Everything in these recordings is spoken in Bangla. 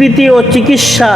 তৃতীয় চিকিৎসা,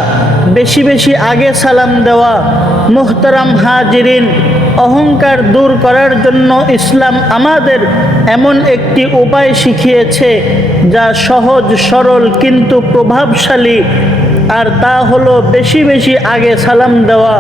বেশি বেশি আগে সালাম দেওয়া, মোহতারাম হাজিরিন, অহংকার দূর করার জন্য ইসলাম আমাদের এমন একটি উপায় শিখিয়েছে, যা সহজ, সরল কিন্তু প্রভাবশালী। আর তা হলো বেশি বেশি আগে সালাম দেওয়া।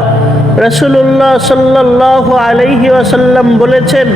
রসুল্লাহ সাল্লাহ আলহি ওয়াসাল্লাম বলেছেন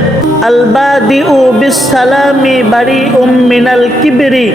আলবাদি উ বিসালামি বাড়ি উম মিনাল কিবরি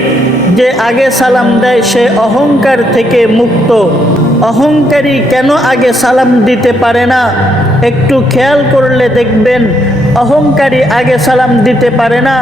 যে আগে সালাম দেয় সে অহংকার থেকে মুক্ত। অহংকারী কেন আগে সালাম দিতে পারে না? একটু খেয়াল করলে দেখবেন, অহংকারী আগে সালাম দিতে পারে না।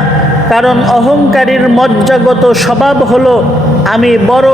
কারণ অহংকারীর মজ্জাগত স্বভাব হলো, আমি বড়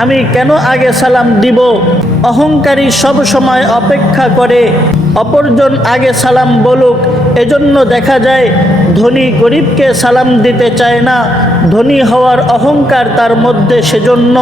আমি কেন আগে সালাম দিব? অহংকারী সব সময় অপেক্ষা করে। অপরজন আগে সালাম বলুক, এজন্য দেখা যায়, ধনী গরিবকে সালাম দিতে চায় না। ধনী হওয়ার অহংকার তার মধ্যে সেজন্য।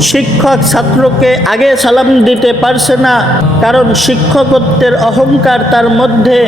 শিক্ষক ছাত্রকে আগে সালাম দিতে পারছে না, কারণ শিক্ষকত্বের অহংকার তার মধ্যে।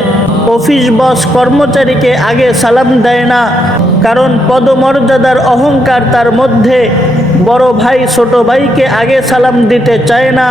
অফিস বস কর্মচারীকে আগে সালাম দেয় না কারণ পদমর্যাদার অহংকার তার মধ্যে। বড় ভাই, ছোট ভাইকে আগে সালাম দিতে চায় না,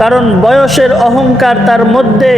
কারণ বয়সের অহংকার তার মধ্যে।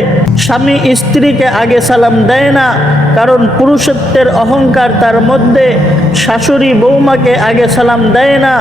স্বামী স্ত্রীকে আগে সালাম দেয় না, কারণ পুরুষত্বের অহংকার তার মধ্যে। শাশুড়ি বৌমাকে আগে সালাম দেয় না,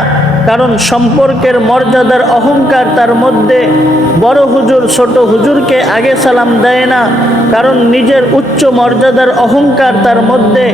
কারণ সম্পর্কের মর্যাদার অহংকার তার মধ্যে। বড় হুজুর, ছোট হুজুরকে আগে সালাম দেয় না, কারণ নিজের উচ্চ মর্যাদার অহংকার তার মধ্যে।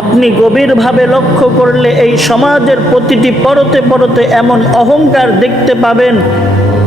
আপনি গভীরভাবে লক্ষ্য করলে এই সমাজের প্রতিটি পরতে পরতে এমন অহংকার দেখতে পাবেন।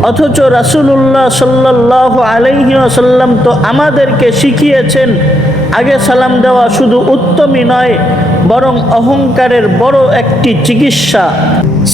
অথচ রাসুলুল্লাহ সাল্লাহ আলহিহাসাল্লাম তো আমাদেরকে শিখিয়েছেন, আগে সালাম দেওয়া শুধু উত্তমই নয়, বরং অহংকারের বড় একটি চিকিৎসা।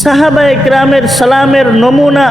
সাহাবায়ে গ্রামের সালামের নমুনা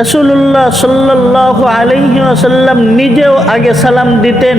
রসুল্লাহ সাল্লাহ আলহিহাসাল্লাম নিজেও আগে সালাম দিতেন।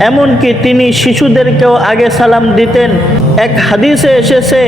এমনকি তিনি শিশুদেরকেও আগে সালাম দিতেন। এক হাদিসে এসেছে,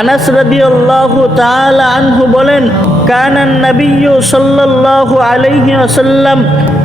আনাস রাদিয়াল্লাহু তাআলা আনহু বলেন, কানান নাবিয়্যু সাল্লাল্লাহু আলাইহি ওয়াসাল্লাম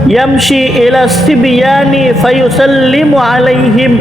ইয়ামশি ইলা সিবিয়ানি ফায়ুসাল্লিমু আলাইহিম।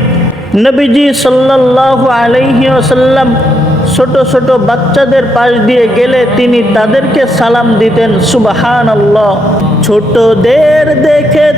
নবীজি সাল্লাল্লাহু আলাইহি ওয়াসাল্লাম ছোট ছোট বাচ্চাদের পাশ দিয়ে গেলে তিনি তাদেরকে সালাম দিতেন সুবাহান আল্লাহ ছোটদের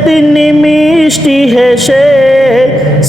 তিনি মিষ্টি হেসে,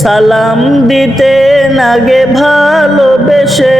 সালাম দিতেন আগে ভালোবেসে।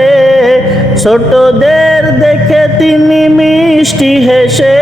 ছোটদের দেখে তিনি মিষ্টি হেসে,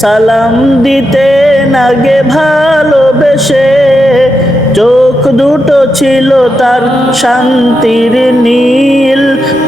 সালাম দিতেন আগে ভালোবেসে। চোখ দুটো ছিল তার শান্তির নীল,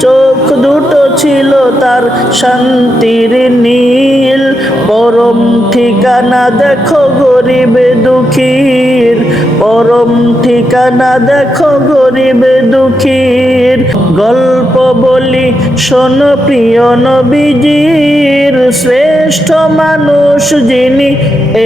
চোখ দুটো ছিল তার শান্তির নীল। পরম ঠিকানা দেখো গরিব দুঃখীর। পরম ঠিকানা দেখো গরিব দুঃখীর। গল্প বলি, শোন প্রিয় নবীজির। শ্রেষ্ঠ মানুষ যিনি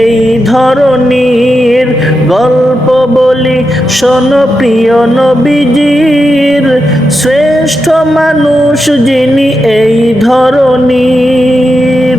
এই ধরনীর গল্প বলি, শোন প্রিয় নবীজির। শ্রেষ্ঠ মানুষ যিনি এই ধরনীর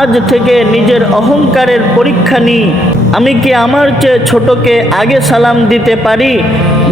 আজ থেকে নিজের অহংকারের পরীক্ষা নিই আমি কি আমার চেয়ে ছোটকে আগে সালাম দিতে পারি?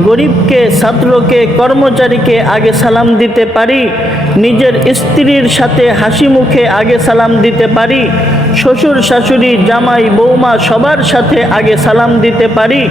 গরিবকে, ছাত্রকে, কর্মচারীকে আগে সালাম দিতে পারি? নিজের স্ত্রীর সাথে হাসি মুখে আগে সালাম দিতে পারি? শ্বশুর, শাশুড়ি, জামাই, বৌমা সবার সাথে আগে সালাম দিতে পারি?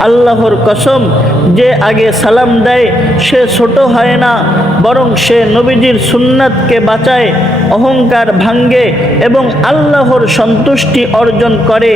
আল্লাহর কসম, যে আগে সালাম দেয়, সে ছোট হয় না। বরং সে নবীজির সুন্নাতকে বাঁচায়, অহংকার ভাঙ্গে এবং আল্লাহর সন্তুষ্টি অর্জন করে।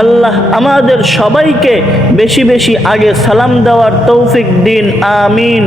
আল্লাহ আমাদের সবাইকে বেশি বেশি আগে সালাম দেওয়ার তৌফিক দিন, আমিন।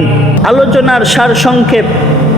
আলোচনার সার সংক্ষেপ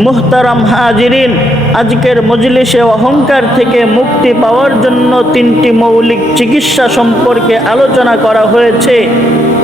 মুহতারাম হাজিরিন, আজকের মজলিসে অহংকার থেকে মুক্তি পাওয়ার জন্য তিনটি মৌলিক চিকিৎসা সম্পর্কে আলোচনা করা হয়েছে।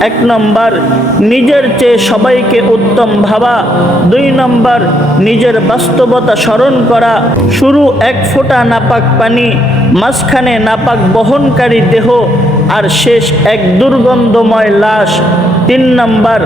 এক নম্বর, নিজের চেয়ে সবাইকে উত্তম ভাবা। দুই নম্বর, নিজের বাস্তবতা স্মরণ করা। শুরু এক ফোঁটা নাপাক পানি, মাঝখানে নাপাক বহনকারী দেহ, আর শেষ এক দুর্গন্ধময় লাশ। তিন নম্বর,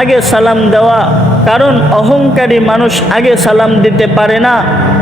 আগে সালাম দেওয়া। কারণ অহংকারী মানুষ আগে সালাম দিতে পারে না।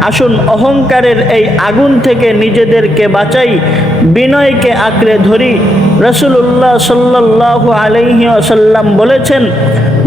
আসুন অহংকারের এই আগুন থেকে নিজেদেরকে বাঁচাই। বিনয়কে আঁকড়ে ধরি। রসুল্লাহ সাল্লাহ আলহি আসাল্লাম বলেছেন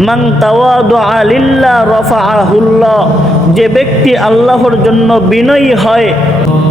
মাং তাওয়াদু আলিল্লাহ রফাহুল্লাহ যে ব্যক্তি আল্লাহর জন্য বিনয়ী হয়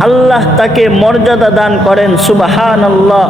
আল্লাহ তাকে মর্যাদা দান করেন সুবাহান আল্লাহ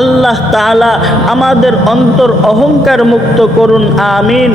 আল্লাহ তালা আমাদের অন্তর অহংকার মুক্ত করুন, আমিন।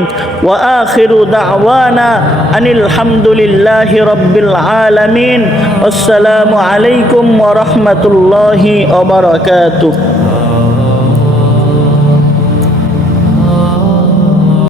ও আিরু দাওয়ানা আনিল হামদুলিল্লাহ রব্বিল আলামিন। আসসালামু আলাইকুম ওরহমতুল্লাহি বারাকাতুহু।